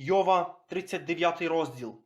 Йова, 39 розділ.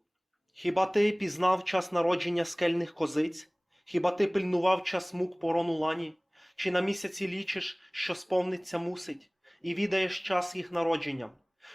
Хіба ти пізнав час народження скельних козиць? Хіба ти пильнував час мук порону лані? Чи на місяці лічиш, що сповниться мусить, і відаєш час їх народження?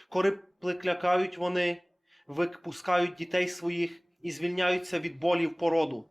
Коли приклякають вони, випускають дітей своїх і звільняються від болів породу.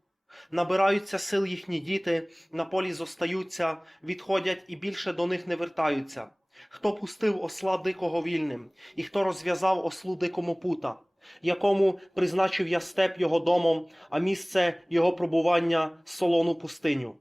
Набираються сил їхні діти, на полі зостаються, відходять і більше до них не вертаються. Хто пустив осла дикого вільним, і хто розв'язав ослу дикому пута, якому призначив я степ його домом, а місце його пробування солону пустиню.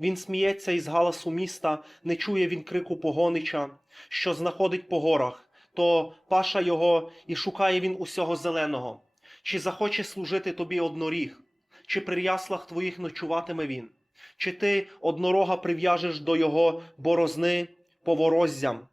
Він сміється із галасу міста, не чує він крику погонича, що знаходить по горах, то паша його і шукає він усього зеленого. Чи захоче служити тобі одноріг, чи при яслах твоїх ночуватиме він, чи ти однорога прив'яжеш до його борозни повороззям,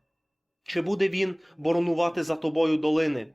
чи буде він боронувати за тобою долини,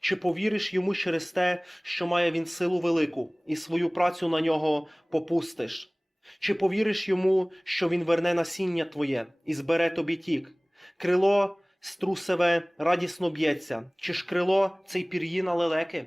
чи повіриш йому через те, що має він силу велику, і свою працю на нього попустиш? Чи повіриш йому, що він верне насіння твоє і збере тобі тік? Крило струсеве радісно б'ється, чи ж крило цей пір'їна лелеки?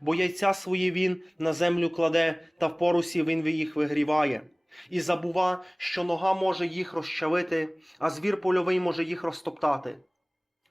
Бо яйця свої він на землю кладе, та в порусі він їх вигріває. І забува, що нога може їх розчавити, а звір польовий може їх розтоптати.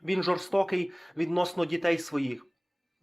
Він жорстокий відносно дітей своїх,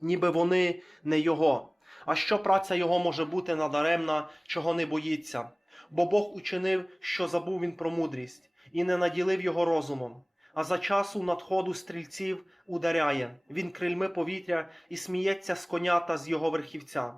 ніби вони не його. А що праця його може бути надаремна, чого не боїться? Бо Бог учинив, що забув він про мудрість, і не наділив його розумом. А за часу надходу стрільців ударяє, він крильми повітря і сміється з коня та з його верхівця.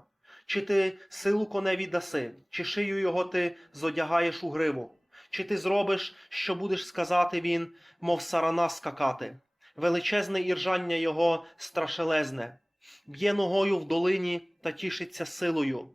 Чи ти силу коневі даси, чи шию його ти зодягаєш у гриву? Чи ти зробиш, що будеш сказати він, мов сарана скакати? Величезне іржання його страшелезне, б'є ногою в долині та тішиться силою.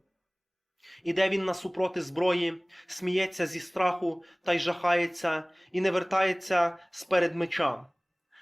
Іде він насупроти зброї, сміється зі страху та й жахається, і не вертається сперед меча.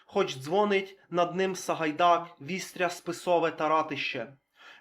Хоч дзвонить над ним сагайдак, вістря списове та ратище.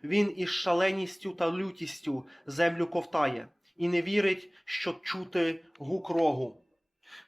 Він із шаленістю та лютістю землю ковтає, і не вірить, що чути гук рогу.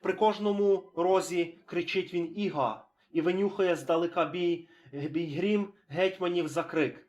При кожному розі кричить він іга, і винюхає здалека бій, бій грім гетьманів за крик.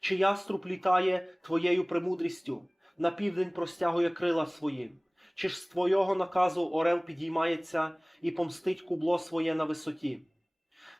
Чи яструб літає твоєю премудрістю, на південь простягує крила свої, чи ж з твого наказу орел підіймається і помстить кубло своє на висоті.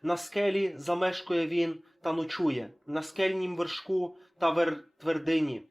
На скелі замешкує він та ночує, на скельнім вершку та вер... твердині.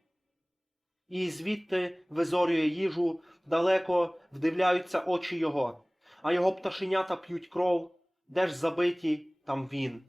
І звідти визорює їжу, далеко вдивляються очі його, а його пташенята п'ють кров, де ж забиті, там він.